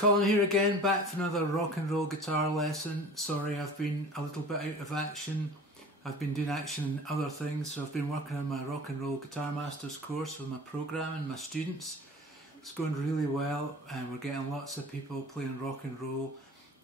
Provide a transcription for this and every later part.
Colin here again, back for another rock and roll guitar lesson. Sorry I've been a little bit out of action. I've been doing action and other things, so I've been working on my rock and roll guitar masters course with my program and my students. It's going really well and we're getting lots of people playing rock and roll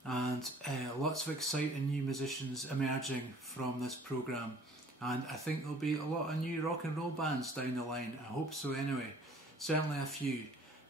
and uh, lots of exciting new musicians emerging from this program. And I think there'll be a lot of new rock and roll bands down the line. I hope so anyway. Certainly a few.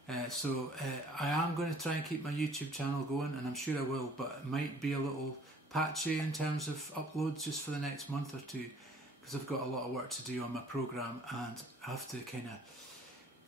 Uh, so uh, I am going to try and keep my YouTube channel going, and I'm sure I will, but it might be a little patchy in terms of uploads just for the next month or two, because I've got a lot of work to do on my program, and I have to kind of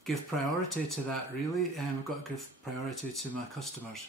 give priority to that really, and I've got to give priority to my customers.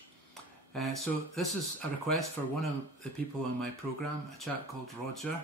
Uh, so this is a request for one of the people on my program, a chap called Roger,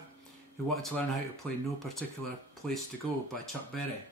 who wanted to learn how to play No Particular Place to Go by Chuck Berry.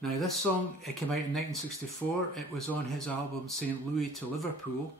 Now, this song it came out in 1964. It was on his album St. Louis to Liverpool,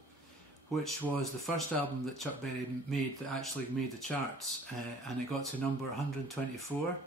which was the first album that Chuck Berry made that actually made the charts, uh, and it got to number 124,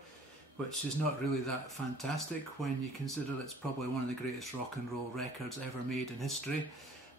which is not really that fantastic when you consider it's probably one of the greatest rock and roll records ever made in history.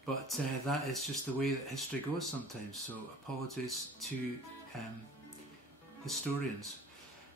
But uh, that is just the way that history goes sometimes. So apologies to um, historians.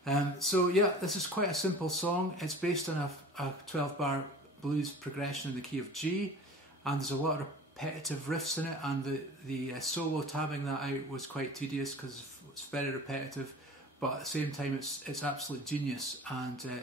Um, so yeah, this is quite a simple song. It's based on a, a 12 bar blues progression in the key of G, and there's a lot of repetitive riffs in it, and the, the uh, solo tabbing that out was quite tedious because it's very repetitive, but at the same time it's, it's absolute genius and uh,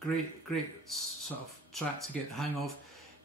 great, great sort of track to get the hang of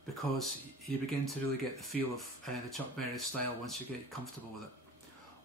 because you begin to really get the feel of uh, the Chuck Berry style once you get comfortable with it.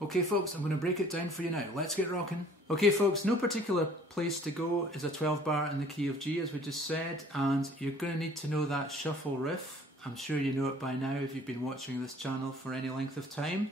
Okay, folks, I'm going to break it down for you now. Let's get rocking. Okay, folks, no particular place to go is a 12 bar in the key of G, as we just said, and you're going to need to know that shuffle riff. I'm sure you know it by now if you've been watching this channel for any length of time.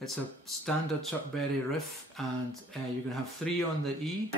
It's a standard Chuck Berry riff, and uh, you're going to have three on the E,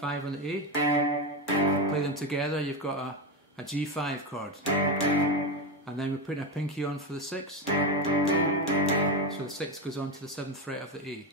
five on the A. Play them together, you've got a, a G5 chord. And then we're putting a pinky on for the six. So the six goes on to the seventh fret of the A.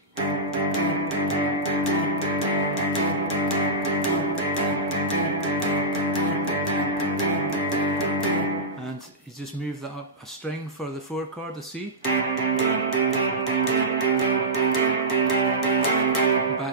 just move that up a string for the four chord, the C. Back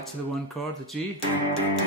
to the one chord, the G. And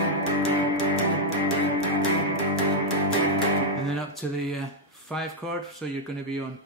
then up to the uh, five chord, so you're going to be on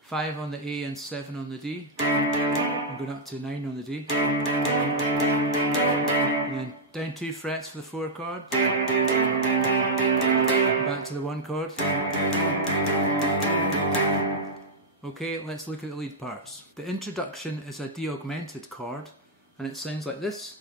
5 on the A and 7 on the D. I'm going up to 9 on the D. And then down 2 frets for the 4 chord. Back to the 1 chord. Okay, let's look at the lead parts. The introduction is a D augmented chord and it sounds like this.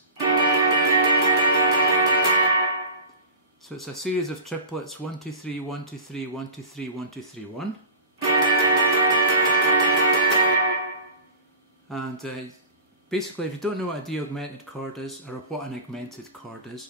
So it's a series of triplets 1 2 3 1 2 3 1 2 3 1 2 3 1. And uh, basically, if you don't know what a D augmented chord is, or what an augmented chord is,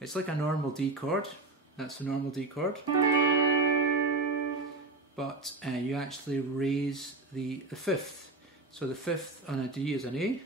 it's like a normal D chord. That's a normal D chord. But uh, you actually raise the, the fifth. So the fifth on a D is an A.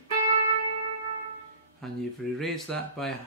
And you've raised that by a,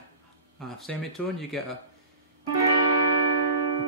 a semitone, you get a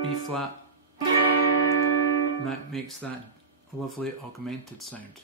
B flat. And that makes that lovely augmented sound.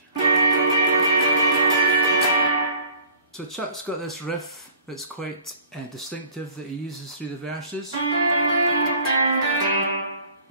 So Chuck's got this riff that's quite uh, distinctive that he uses through the verses,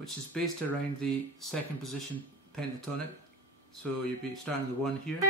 which is based around the second position pentatonic. So you'd be starting the one here,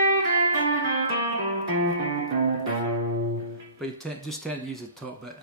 but you just tend to use the top bit,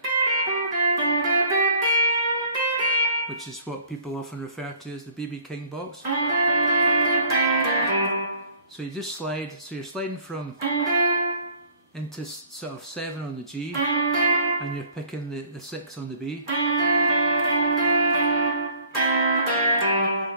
which is what people often refer to as the BB King box. So you just slide, so you're sliding from into sort of 7 on the G and you're picking the, the 6 on the B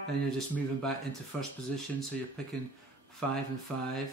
and you're just moving back into first position so you're picking 5 and 5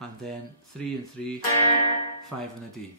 and then 3 and 3 5 and a D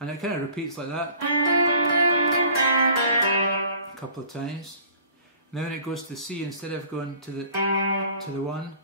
and it kind of repeats like that a couple of times now when it goes to C, instead of going to the to the one,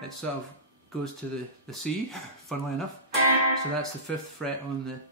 it sort of goes to the, the C, funnily enough. So that's the fifth fret on the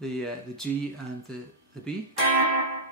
the uh, the G and the, the B.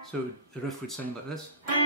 So the riff would sound like this. And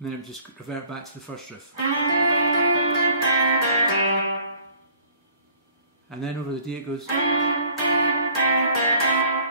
then it would just revert back to the first riff. And then over the D it goes.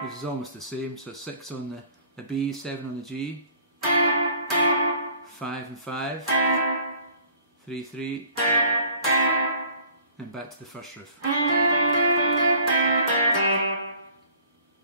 This is almost the same, so 6 on the, the B, 7 on the G, 5 and 5, 3, 3, and back to the first riff.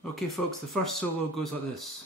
Okay folks, the first solo goes like this.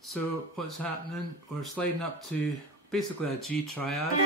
So what's happening? We're sliding up to basically a G triad.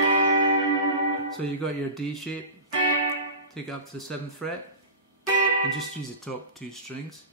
So you got your D shape, take it up to the seventh fret, and just use the top two strings.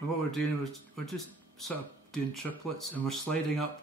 And what we're doing is we're just sort of doing triplets, and we're sliding up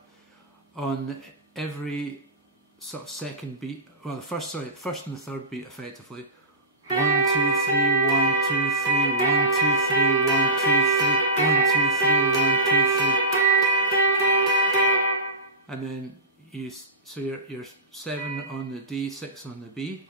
on every sort of second beat. Well, the first sorry, first and the third beat effectively. One, two, three, one, two, three, one, two, three, one, two, three, one, two, three, one, two, three. And then you, so you're, you're seven on the D, six on the B.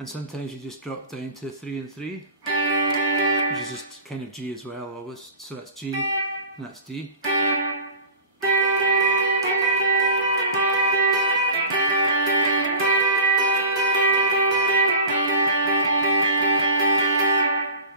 And sometimes you just drop down to three and three, which is just kind of G as well always. So that's G and that's D.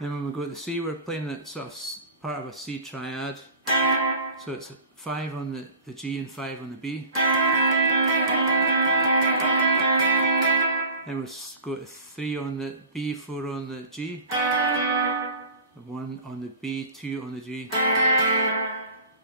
Then when we go to the C, we're playing it sort of part of a C triad. So it's five on the, the G and five on the B. Then we'll go to three on the B, four on the G, one on the B, two on the G,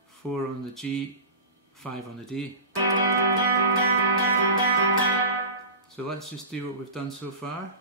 four on the G, five on the D. So let's just do what we've done so far.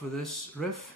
With this riff.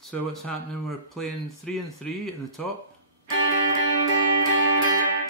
So what's happening, we're playing three and three in the top,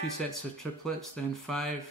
two sets of triplets, then five,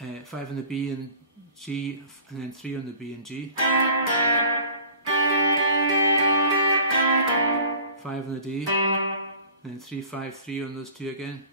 uh, five on the B and G, and then three on the B and G. Five on the D, then three, five, three on those two again.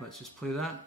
Let's just play that.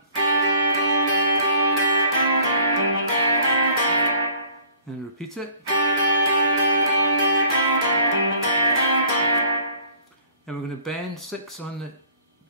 And repeat it. And we're going to bend six on the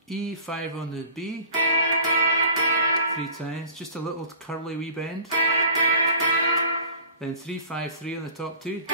E, five on the B, three times, just a little curly wee bend. Then three, five, three on the top two,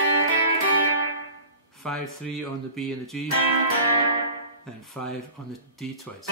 five, three on the B and the G, and five on the D twice.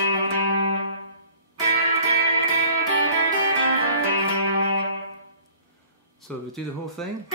So we do the whole thing.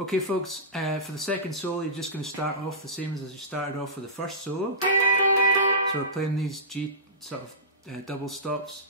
Okay, folks, uh, for the second solo, you're just going to start off the same as you started off with the first solo. So we're playing these G sort of uh, double stops.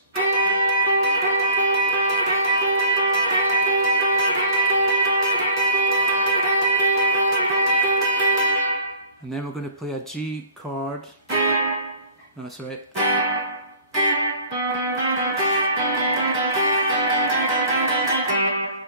And then we're going to play a G chord. No, that's right.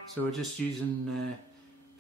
So we're just using uh,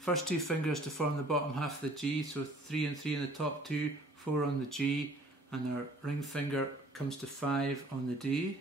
first two fingers to form the bottom half of the G, so three and three in the top two, four on the G, and our ring finger comes to five on the D.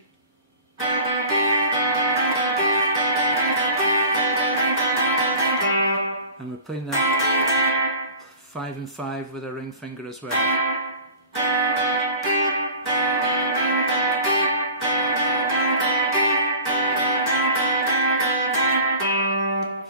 And we're playing that five and five with our ring finger as well.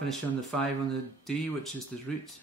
Finish on the five on the D, which is the root.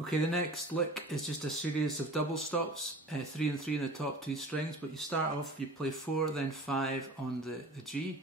Okay, the next lick is just a series of double stops, uh, three and three in the top two strings, but you start off, you play four, then five on the, the G,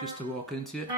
just to walk into it.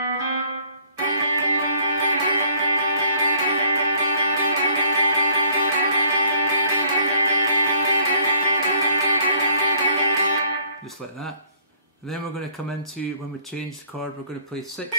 Just like that. And then we're going to come into, when we change the chord, we're going to play six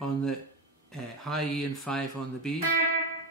on the uh, high E and five on the B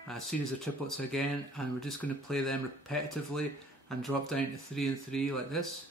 a series of triplets again and we're just going to play them repetitively and drop down to 3 and 3 like this.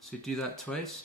So do that twice.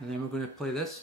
And then we're going to play this.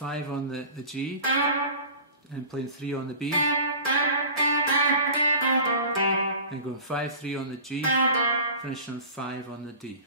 5 on the, the G and playing 3 on the B. Then going 5 3 on the G, finish on 5 on the D.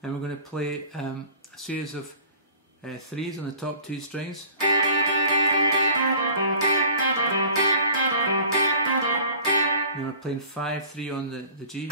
And we're going to play um, a series of uh, threes on the top two strings. Then we're playing 5 3 on the, the G,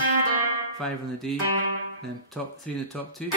5 on the D, then top 3 in the top two.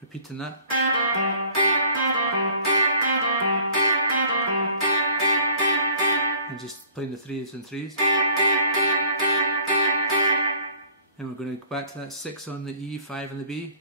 Repeating that. And just playing the threes and threes. And we're going to go back to that six on the E, five on the B.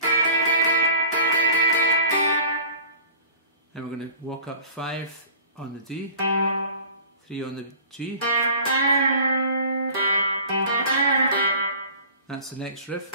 And we're going to walk up five on the D, three on the G. That's the next riff.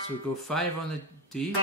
So we go five on the D,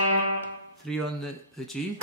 three on the, the G,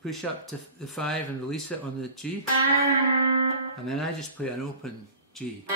push up to the 5 and release it on the G and then I just play an open G.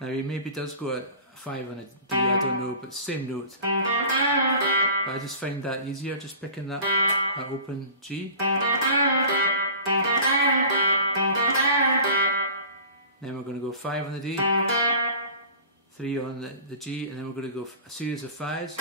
Now he maybe does go a 5 on a D, I don't know, but same note. But I just find that easier, just picking that, that open G. Then we're going to go 5 on the D, 3 on the, the G, and then we're going to go a series of 5s.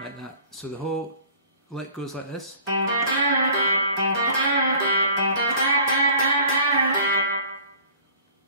Like that. So the whole lick goes like this.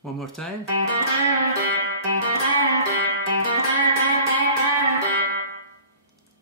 One more time.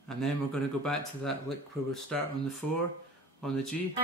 And then we're going to go back to that lick where we start on the 4 on the G.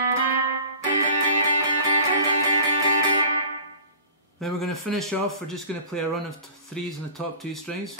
Then we're going to finish off, we're just going to play a run of threes in the top two strings.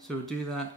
So we'll do that.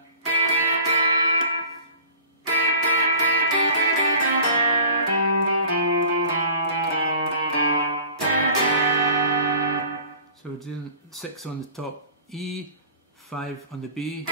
So we're doing six on the top E, five on the B,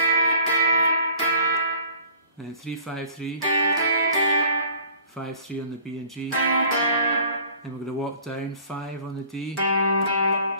and then three, five, three, five, three on the B and G. Then we're going to walk down. Five on the D.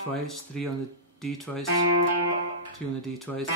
Twice, three on the D twice, two on the D twice,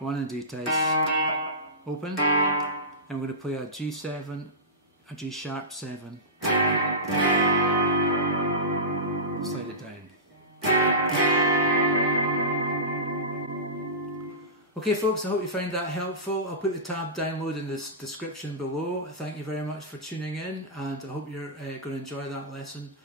one on the D twice, open, and we're going to play a G7, a G sharp 7, Okay folks, I hope you found that helpful. I'll put the tab download in the description below. Thank you very much for tuning in and I hope you're uh, going to enjoy that lesson.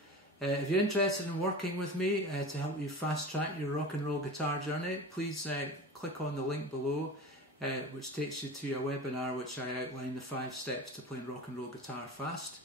Uh, if you're interested in working with me uh, to help you fast track your rock and roll guitar journey, please uh, click on the link below, uh, which takes you to a webinar which I outline the five steps to playing rock and roll guitar fast.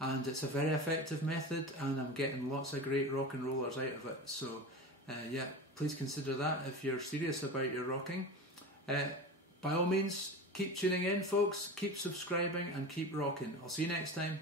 And it's a very effective method, and I'm getting lots of great rock and rollers out of it. So, uh, yeah, please consider that if you're serious about your rocking. Uh, by all means, keep tuning in, folks, keep subscribing, and keep rocking. I'll see you next time.